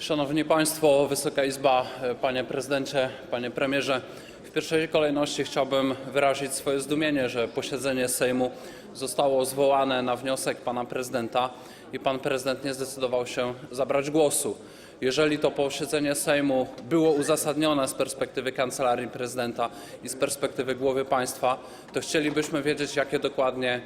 Szanowni Państwo, Wysoka Izba, Panie Prezydencie, Panie Premierze. W pierwszej kolejności chciałbym wyrazić swoje zdumienie, że posiedzenie Sejmu zostało zwołane na wniosek Pana Prezydenta i Pan Prezydent nie zdecydował się zabrać głosu. Jeżeli to posiedzenie Sejmu było uzasadnione z perspektywy Kancelarii Prezydenta i z perspektywy głowy państwa, to chcielibyśmy wiedzieć, jakie dokładnie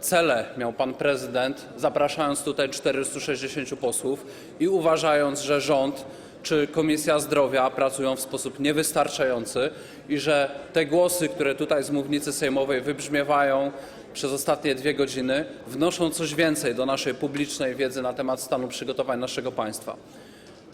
cele miał pan prezydent, zapraszając tutaj 460 posłów i uważając, że rząd czy Komisja Zdrowia pracują w sposób niewystarczający i że te głosy, które tutaj z mównicy sejmowej wybrzmiewają przez ostatnie dwie godziny, wnoszą coś więcej do naszej publicznej wiedzy na temat stanu przygotowań naszego państwa.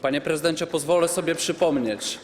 Panie prezydencie, pozwolę sobie przypomnieć,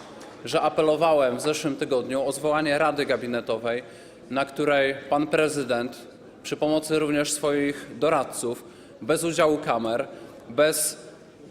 że apelowałem w zeszłym tygodniu o zwołanie Rady Gabinetowej, na której pan prezydent przy pomocy również swoich doradców, bez udziału kamer, bez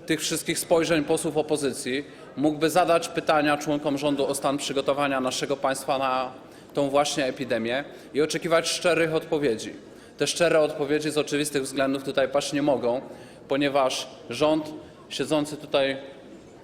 tych wszystkich spojrzeń posłów opozycji, mógłby zadać pytania członkom rządu o stan przygotowania naszego państwa na tą właśnie epidemię i oczekiwać szczerych odpowiedzi. Te szczere odpowiedzi z oczywistych względów tutaj paść nie mogą, ponieważ rząd siedzący tutaj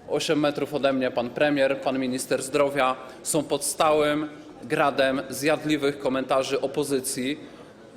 8 metrów ode mnie pan premier, pan minister zdrowia są pod stałym gradem zjadliwych komentarzy opozycji,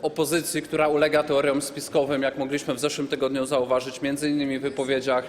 opozycji, która ulega teoriom spiskowym, jak mogliśmy w zeszłym tygodniu zauważyć, między innymi w wypowiedziach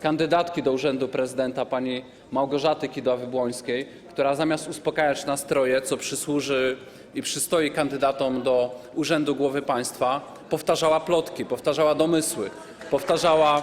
kandydatki do urzędu prezydenta pani Małgorzaty Kidawy-Błońskiej, która zamiast uspokajać nastroje, co przysłuży i przystoi kandydatom do urzędu głowy państwa, powtarzała plotki, powtarzała domysły, powtarzała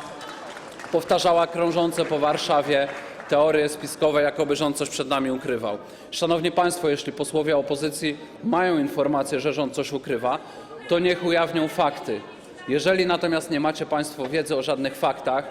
powtarzała krążące po Warszawie teorie spiskowe, jakoby rząd coś przed nami ukrywał. Szanowni Państwo, jeśli posłowie opozycji mają informację, że rząd coś ukrywa, to niech ujawnią fakty. Jeżeli natomiast nie macie Państwo wiedzy o żadnych faktach,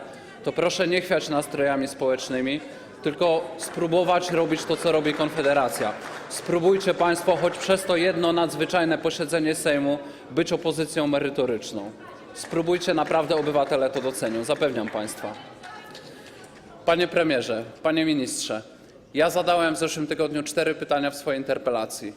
to proszę nie chwiać nastrojami społecznymi, tylko spróbować robić to, co robi Konfederacja. Spróbujcie Państwo, choć przez to jedno nadzwyczajne posiedzenie Sejmu, być opozycją merytoryczną. Spróbujcie, naprawdę obywatele to docenią, zapewniam Państwa. Panie premierze, panie ministrze, ja zadałem w zeszłym tygodniu cztery pytania w swojej interpelacji.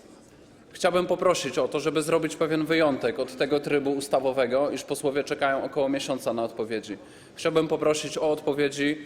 Chciałbym poprosić o to, żeby zrobić pewien wyjątek od tego trybu ustawowego, iż posłowie czekają około miesiąca na odpowiedzi. Chciałbym poprosić o odpowiedzi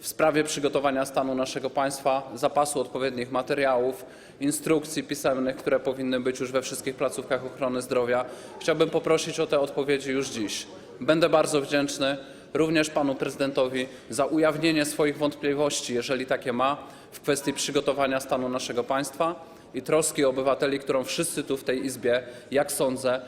w sprawie przygotowania stanu naszego państwa, zapasu odpowiednich materiałów, instrukcji pisemnych, które powinny być już we wszystkich placówkach ochrony zdrowia. Chciałbym poprosić o te odpowiedzi już dziś. Będę bardzo wdzięczny również panu prezydentowi za ujawnienie swoich wątpliwości, jeżeli takie ma, w kwestii przygotowania stanu naszego państwa i troski obywateli, którą wszyscy tu w tej Izbie, jak sądzę,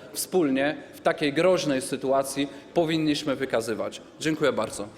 wspólnie w takiej groźnej sytuacji powinniśmy wykazywać. Dziękuję bardzo.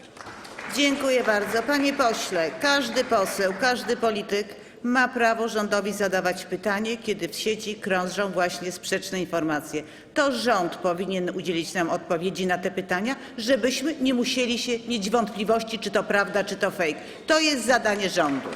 Dziękuję bardzo. Panie pośle, każdy poseł, każdy polityk ma prawo rządowi zadawać pytanie, kiedy w sieci krążą właśnie sprzeczne informacje. To rząd powinien udzielić nam odpowiedzi na te pytania, żebyśmy nie musieli się mieć wątpliwości, czy to prawda, czy to fake. To jest zadanie rządu.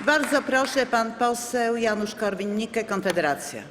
Bardzo proszę, pan poseł Janusz Korwin-Mikke, Konfederacja.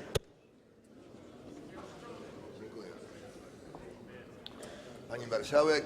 Pani Marszałek,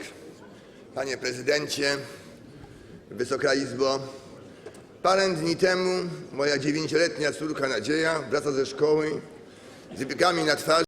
Panie Prezydencie, Wysoka Izbo. Parę dni temu moja dziewięcioletnia córka Nadzieja wraca ze szkoły z wypiekami na twarzy.